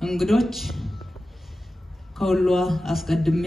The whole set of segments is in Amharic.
እንግዶች፣ ከሁሉ አስቀድሜ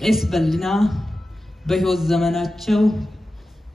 ቄስ በሊና በሕይወት ዘመናቸው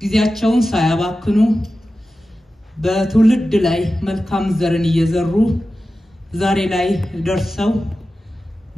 ጊዜያቸውን ሳያባክኑ በትውልድ ላይ መልካም ዘርን እየዘሩ ዛሬ ላይ ደርሰው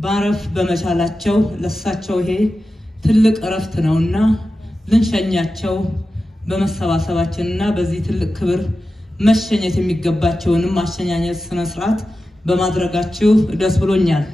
ማረፍ በመቻላቸው ለሳቸው ይሄ ትልቅ እረፍት ነውና ልንሸኛቸው በመሰባሰባችንና በዚህ ትልቅ ክብር መሸኘት የሚገባቸውንም ማሸኛኘት ስነ ስርዓት በማድረጋችሁ ደስ ብሎኛል።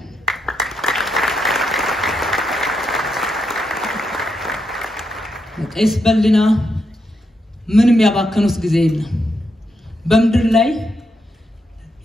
ቄስ በሊና ምንም ያባከኑት ጊዜ የለም። በምድር ላይ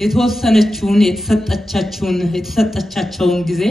የተወሰነችውን የተሰጠቻችውን የተሰጠቻቸውን ጊዜ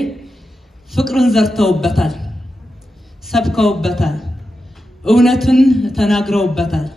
ፍቅርን ዘርተውበታል፣ ሰብከውበታል፣ እውነትን ተናግረውበታል፣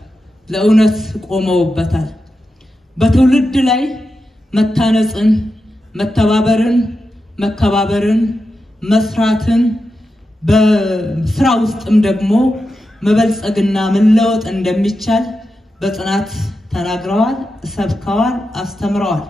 ለእውነት ቆመውበታል። በትውልድ ላይ መታነጽን፣ መተባበርን፣ መከባበርን፣ መስራትን በስራ ውስጥም ደግሞ መበልጸግና መለወጥ እንደሚቻል በጽናት ተናግረዋል፣ ሰብከዋል፣ አስተምረዋል።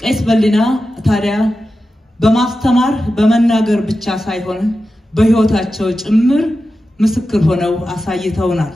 ቄስ በሊና ታዲያ በማስተማር በመናገር ብቻ ሳይሆን በሕይወታቸው ጭምር ምስክር ሆነው አሳይተውናል።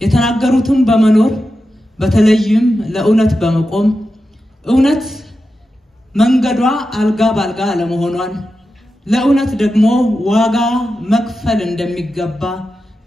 የተናገሩትም በመኖር በተለይም ለእውነት በመቆም እውነት መንገዷ አልጋ ባልጋ አለመሆኗን ለእውነት ደግሞ ዋጋ መክፈል እንደሚገባ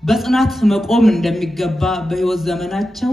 በጽናት መቆም እንደሚገባ በሕይወት ዘመናቸው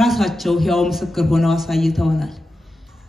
ራሳቸው ሕያው ምስክር ሆነው አሳይተውናል።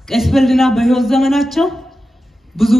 ቄስ በሊና በሕይወት ዘመናቸው ብዙ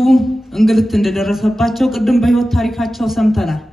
እንግልት እንደደረሰባቸው ቅድም በሕይወት ታሪካቸው ሰምተናል።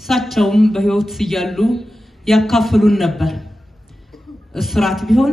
እሳቸውም በሕይወት እያሉ ያካፍሉን ነበር። እስራት ቢሆን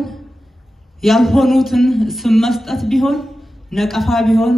ያልሆኑትን ስም መስጠት ቢሆን ነቀፋ ቢሆን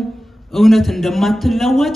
እውነት እንደማትለወጥ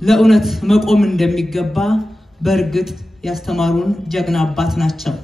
ለእውነት መቆም እንደሚገባ በእርግጥ ያስተማሩን ጀግና አባት ናቸው።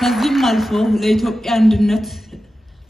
ከዚህም አልፎ ለኢትዮጵያ አንድነት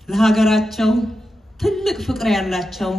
ለሀገራቸው ትልቅ ፍቅር ያላቸው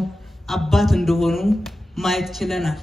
አባት እንደሆኑ ማየት ችለናል።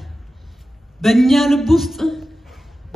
በእኛ ልብ ውስጥ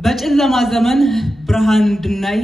በጨለማ ዘመን ብርሃን እንድናይ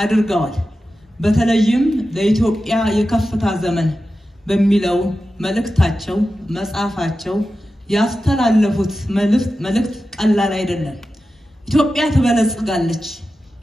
አድርገዋል። በተለይም ለኢትዮጵያ የከፍታ ዘመን በሚለው መልእክታቸው መጽሐፋቸው ያስተላለፉት መልእክት ቀላል አይደለም። ኢትዮጵያ ትበለጽጋለች፣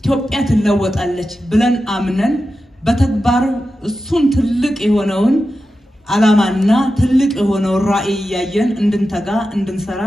ኢትዮጵያ ትለወጣለች ብለን አምነን በተግባር እሱን ትልቅ የሆነውን ዓላማና ትልቅ የሆነውን ራዕይ እያየን እንድንተጋ እንድንሰራ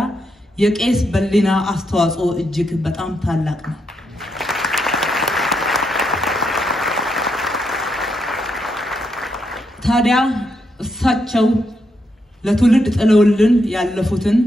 የቄስ በሊና አስተዋጽኦ እጅግ በጣም ታላቅ ነው። ታዲያ እሳቸው ለትውልድ ጥለውልን ያለፉትን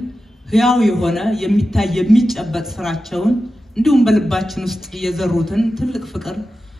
ሕያው የሆነ የሚታይ የሚጨበጥ ስራቸውን እንዲሁም በልባችን ውስጥ የዘሩትን ትልቅ ፍቅር፣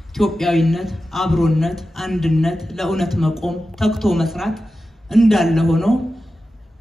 ኢትዮጵያዊነት፣ አብሮነት፣ አንድነት፣ ለእውነት መቆም፣ ተግቶ መስራት እንዳለ ሆኖ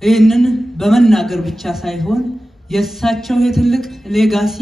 ይህንን በመናገር ብቻ ሳይሆን የእሳቸው የትልቅ legacy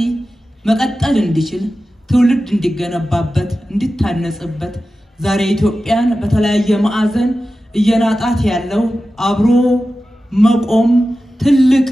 መቀጠል እንዲችል ትውልድ እንዲገነባበት እንዲታነጽበት ዛሬ ኢትዮጵያን በተለያየ ማዕዘን እየናጣት ያለው አብሮ መቆም ትልቅ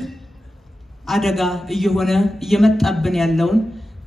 አደጋ እየሆነ እየመጣብን ያለውን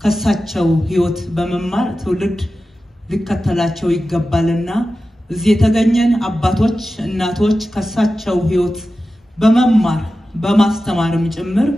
ከሳቸው ሕይወት በመማር ትውልድ ሊከተላቸው ይገባልና እዚህ የተገኘን አባቶች፣ እናቶች ከሳቸው ሕይወት በመማር በማስተማርም ጭምር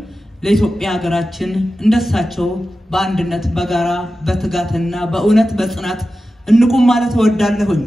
ለኢትዮጵያ ሀገራችን እንደሳቸው በአንድነት በጋራ በትጋትና በእውነት በጽናት እንቁም ማለት እወዳለሁኝ።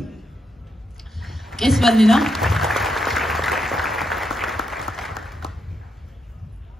ቄስ በሊና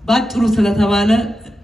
በአጭሩ ስለተባለ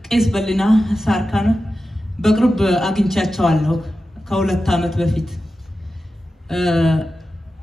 ቄስ በሊና ሳርካን በቅርብ አግኝቻቸዋለሁ። ከሁለት ዓመት በፊት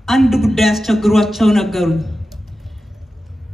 አንድ ጉዳይ አስቸግሯቸው ነገሩኝ።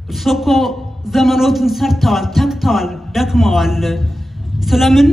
እኮ ዘመኖትን ሰርተዋል፣ ተግተዋል፣ ደክመዋል። ስለምን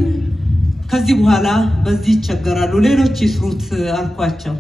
ከዚህ በኋላ በዚህ ይቸገራሉ? ሌሎች ይስሩት አልኳቸው።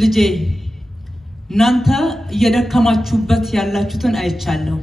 ልጄ እናንተ እየደከማችሁበት ያላችሁትን አይቻለሁ።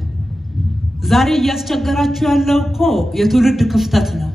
ዛሬ እያስቸገራችሁ ያለው እኮ የትውልድ ክፍተት ነው።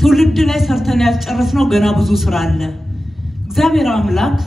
ትውልድ ላይ ሰርተን ያልጨረስነው ገና ብዙ ስራ አለ። እግዚአብሔር አምላክ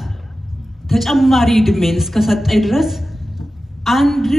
ተጨማሪ እድሜን እስከሰጠኝ ድረስ አንድ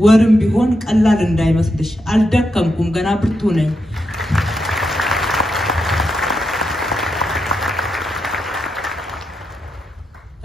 ወርም ቢሆን ቀላል እንዳይመስልሽ፣ አልደከምኩም፣ ገና ብርቱ ነኝ።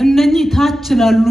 እነኚህ ታች ላሉ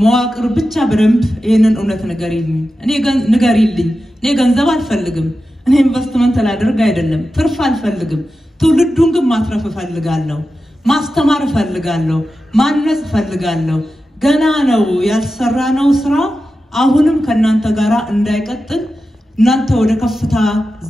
መዋቅር ብቻ በደንብ ይህንን እውነት ንገሪልኝ፣ እኔ ንገሪልኝ። እኔ ገንዘብ አልፈልግም። እኔ ኢንቨስትመንት ላደርግ አይደለም፣ ትርፍ አልፈልግም። ትውልዱን ግን ማትረፍ እፈልጋለሁ፣ ማስተማር እፈልጋለሁ፣ ማነጽ እፈልጋለሁ። ገና ነው ያልሰራ ነው ስራ አሁንም ከእናንተ ጋር እንዳይቀጥል እናንተ ወደ ከፍታ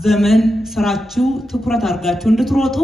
ዘመን ስራችሁ ትኩረት አድርጋችሁ እንድትሮጡ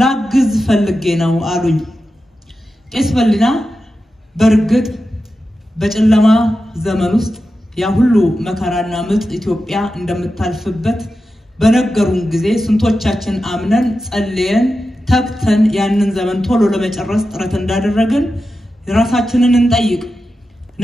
ላግዝ ፈልጌ ነው አሉኝ። ቄስ በሊና በእርግጥ በጨለማ ዘመን ውስጥ ያ ሁሉ መከራና ምጥ ኢትዮጵያ እንደምታልፍበት በነገሩን ጊዜ ስንቶቻችን አምነን ጸልየን ተግተን ያንን ዘመን ቶሎ ለመጨረስ ጥረት እንዳደረግን ራሳችንን እንጠይቅ።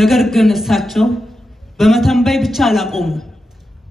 ነገር ግን እሳቸው በመተንበይ ብቻ አላቆሙ፣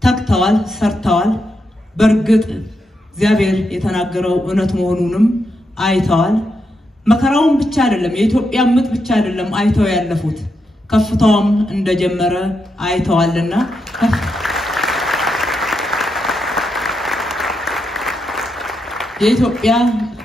ተግተዋል፣ ሰርተዋል። በእርግጥ እግዚአብሔር የተናገረው እውነት መሆኑንም አይተዋል። መከራውን ብቻ አይደለም የኢትዮጵያ ምጥ ብቻ አይደለም አይተው ያለፉት ከፍታውም እንደጀመረ አይተዋልና የኢትዮጵያ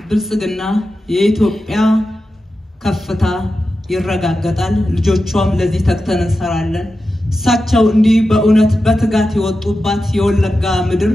ብልጽግና የኢትዮጵያ ከፍታ ይረጋገጣል። ልጆቿም ለዚህ ተግተን እንሰራለን። እሳቸው እንዲህ በእውነት በትጋት የወጡባት የወለጋ ምድር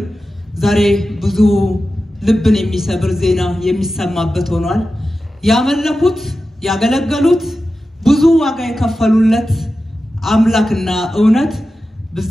ዛሬ ብዙ ልብን የሚሰብር ዜና የሚሰማበት ሆኗል። ያመለኩት ያገለገሉት ብዙ ዋጋ የከፈሉለት አምላክና እውነት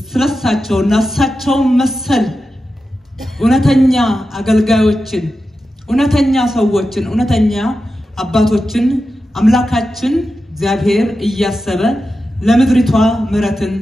ስለሳቸውና እሳቸውን መሰል እውነተኛ አገልጋዮችን፣ እውነተኛ ሰዎችን፣ እውነተኛ አባቶችን አምላካችን እግዚአብሔር እያሰበ ለምድሪቷ ምሕረትን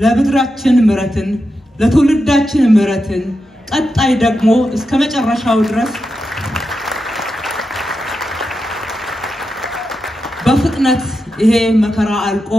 ለምድራችን ምሕረትን ለትውልዳችን ምሕረትን ቀጣይ ደግሞ እስከ መጨረሻው ድረስ በፍጥነት ይሄ መከራ አልቆ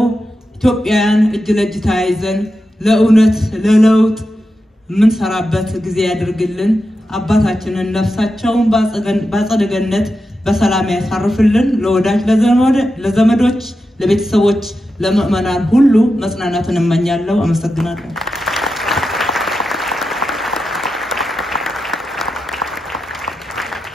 ኢትዮጵያውያን እጅ ለእጅ ተያይዘን ለእውነት ለለውጥ የምንሰራበት ጊዜ ያድርግልን። አባታችንን ነፍሳቸውን በአጸደ ገነት በሰላም ያሳርፍልን። ለወዳጅ ለዘመዶች፣ ለቤተሰቦች፣ ለምዕመናን ሁሉ መጽናናትን እመኛለሁ። አመሰግናለሁ።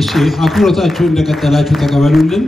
እሺ አክብሮታችሁ እንደቀጠላችሁ ተቀበሉልን።